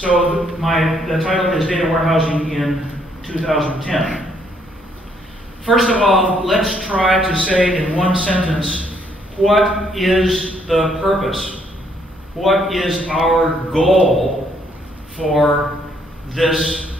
So my the title is Data Warehousing in 2010. First of all, let's try to say in one sentence what is the purpose? What is our goal for this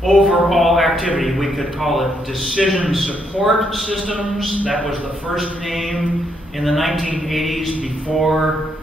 overall activity? We could call it decision support systems. That was the first name in the 1980s before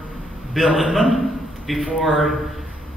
Bill Inmon, before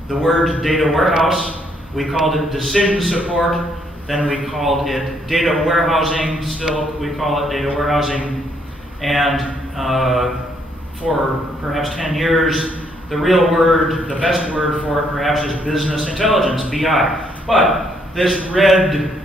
the word data warehouse. We called it decision support. Then we called it data warehousing. Still, we call it data warehousing. And uh, for perhaps 10 years, the real word, the best word for it perhaps is business intelligence, BI. But this red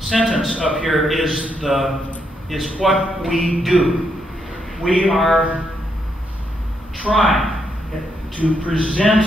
sentence up here is the is what we do. We are trying to present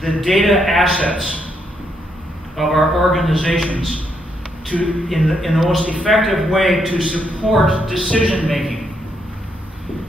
the data assets of our organizations to, in, the, in the most effective way to support decision making.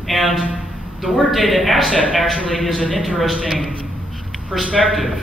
And the word data asset actually is an interesting perspective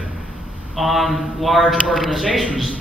on large organizations.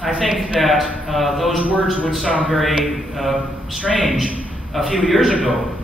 I think that uh, those words would sound very uh, strange a few years ago,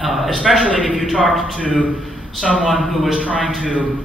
uh, especially if you talked to someone who was trying to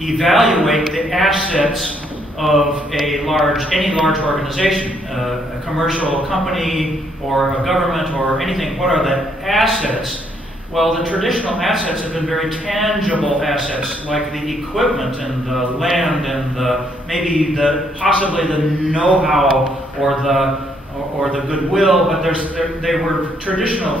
evaluate the assets of a large, any large organization, uh, a commercial company or a government or anything. What are the assets? Well, the traditional assets have been very tangible assets, like the equipment and the land and the maybe the possibly the know-how or the or, the goodwill. But there's there, they were traditional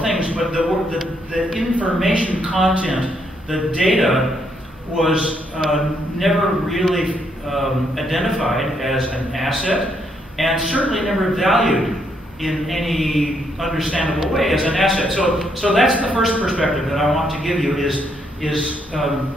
things. But the, the the information content, the data, was uh, never really um, identified as an asset and certainly never valued in any understandable way as an asset. So, so that's the first perspective that I want to give you is, is um,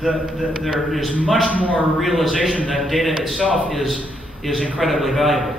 the, the, there is much more realization that data itself is, is incredibly valuable.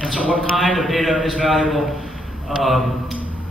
And so what kind of data is valuable? Um,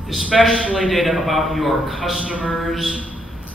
especially data about your customers,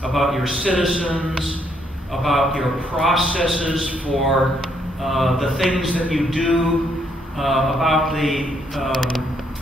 about your citizens, about your processes for uh, the things that you do, uh, about the, um,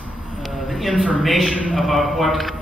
uh, the information about what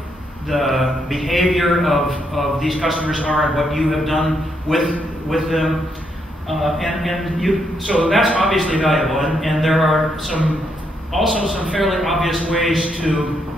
the behavior of, of these customers are and what you have done with, with them. Uh, and, and you, so that's obviously valuable. And, and there are some also some fairly obvious ways to,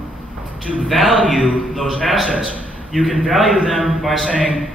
to value those assets. You can value them by saying,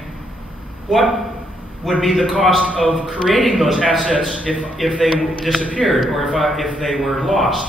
what would be the cost of creating those assets if, if they disappeared or if, I, if they were lost?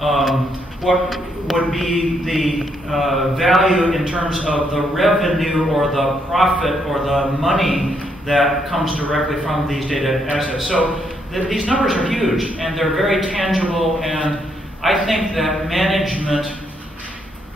Um, what would be the uh, value in terms of the revenue or the profit or the money that comes directly from these data assets? So th these numbers are huge and they're very tangible, and I think that management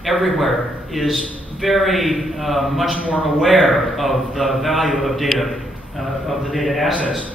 everywhere is very uh, much more aware of the value of data uh, of the data assets.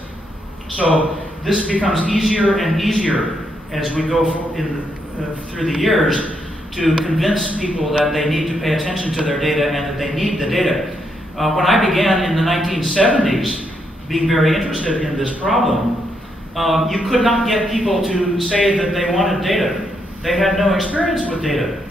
So this becomes easier and easier as we go in, uh, through the years to convince people that they need to pay attention to their data and that they need the data. Uh, when I began in the 1970s, being very interested in this problem, um, you could not get people to say that they wanted data. They had no experience with data.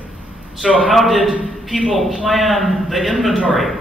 So how did people plan the inventory?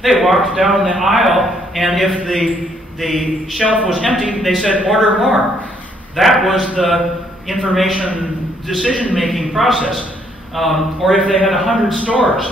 They walked down the aisle, and if the, the shelf was empty, they said, order more. That was the information decision making process. Um, or if they had 100 stores,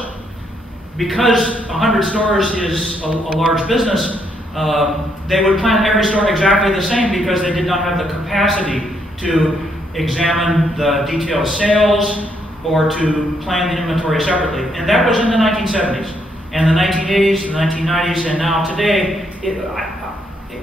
because 100 stores is a, a large business, um, they would plan every store exactly the same because they did not have the capacity to examine the detailed sales or to plan the inventory separately. And that was in the 1970s and the 1980s, the 1990s, and now today, it, I,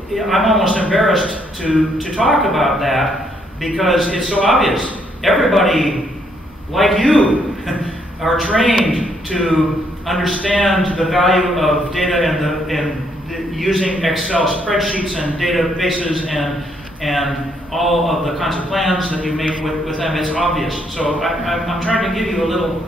am almost embarrassed to, to talk about that because it's so obvious. Everybody, like you, are trained to understand the value of data and, the, and the, using Excel spreadsheets and databases and and all of the kinds of plans that you make with, with them, it's obvious. So I, am trying to give you a little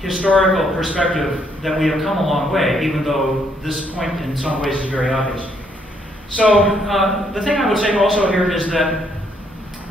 historical perspective that we have come a long way, even though this point in some ways is very obvious. So uh, the thing I would say also here is that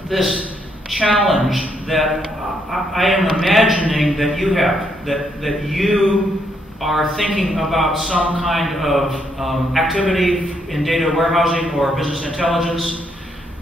this challenge that I am imagining that you have, that, that you are thinking about some kind of um, activity in data warehousing or business intelligence,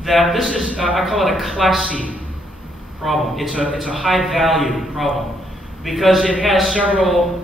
that this is, uh, I call it a classy problem. It's a, it's a high value problem because it has several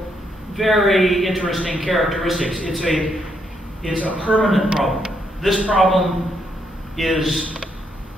very interesting characteristics. It's a, it's a permanent problem. This problem is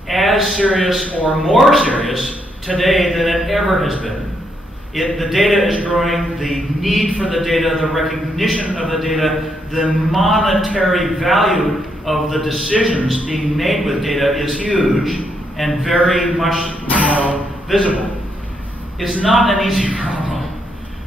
as serious or more serious today than it ever has been. It, the data is growing, the need for the data, the recognition of the data, the monetary value of the decisions being made with data is huge and very much visible. It's not an easy problem.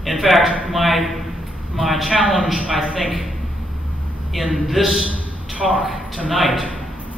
In fact, my, my challenge, I think, in this talk tonight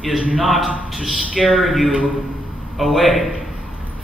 is not to scare you away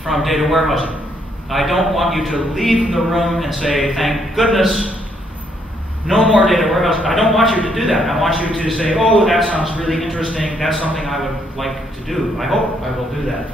from data warehousing. I don't want you to leave the room and say, thank goodness, no more data warehouse. I don't want you to do that. I want you to say, oh, that sounds really interesting. That's something I would like to do. I hope I will do that.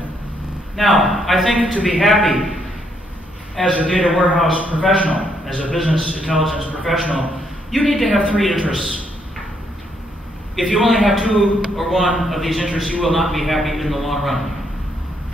Now, I think to be happy as a data warehouse professional, as a business intelligence professional, you need to have three interests. If you only have two or one of these interests, you will not be happy in the long run.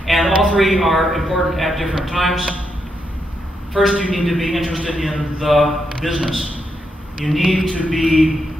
And all three are important at different times. First, you need to be interested in the business. You need to be,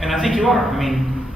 and I think you are. I mean,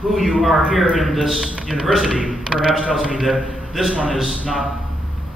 who you are here in this university perhaps tells me that this one is not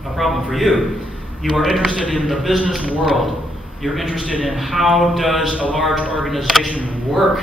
a problem for you. You are interested in the business world. You're interested in how does a large organization work?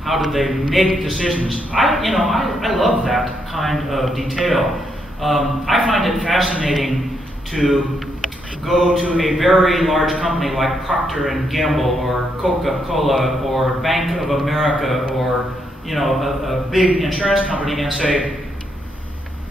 How do they make decisions? I, you know, I, I love that kind of detail. Um, I find it fascinating to go to a very large company like Procter and Gamble or Coca-Cola or Bank of America or you know a, a big insurance company and say,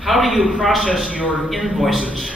how do you process your invoices?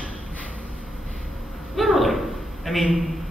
Literally. I mean,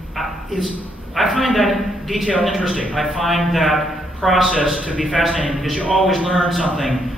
it's, I find that detail interesting. I find that process to be fascinating because you always learn something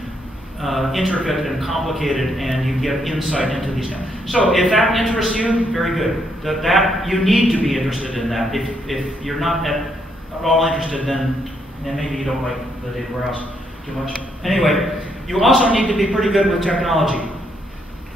uh, intricate and complicated, and you get insight into these things. So, if that interests you, very good. That, that you need to be interested in that. If, if you're not at, at all interested, then, then maybe you don't like the data warehouse too much. Anyway, you also need to be pretty good with technology.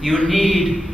You need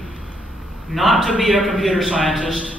not to be a computer scientist,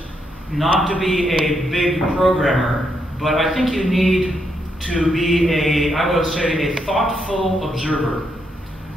not to be a big programmer, but I think you need to be a, I would say, a thoughtful observer.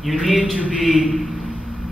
You need to be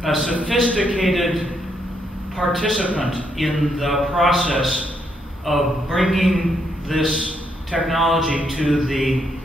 a sophisticated participant in the process of bringing this technology to the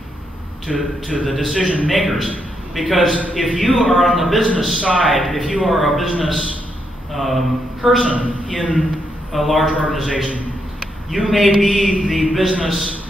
to, to the decision makers. Because if you are on the business side, if you are a business um, person in a large organization, you may be the business,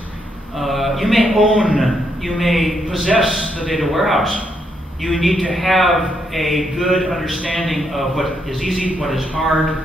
uh, you may own, you may possess the data warehouse you need to have a good understanding of what is easy, what is hard,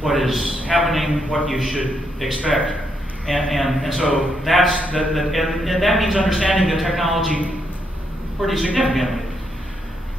what is happening, what you should expect. And, and, and so that's the, the and, and that means understanding the technology pretty significantly.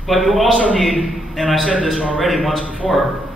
But you also need, and I said this already once before,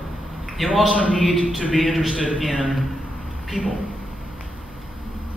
you also need to be interested in people.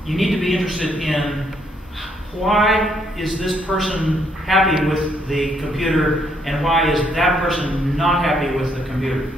You need to be interested in why is this person happy with the computer and why is that person not happy with the computer?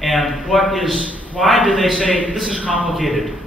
And what is, why do they say this is complicated?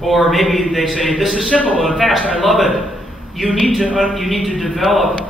Or maybe they say this is simple and fast, I love it. You need to, uh, you need to develop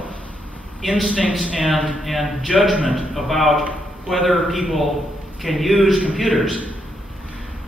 instincts and, and judgment about whether people can use computers.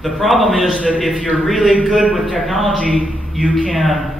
The problem is that if you're really good with technology, you can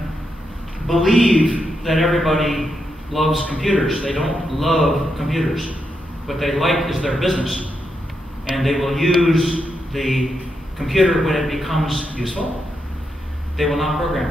believe that everybody loves computers. They don't love computers. What they like is their business. And they will use the computer when it becomes useful. They will not program.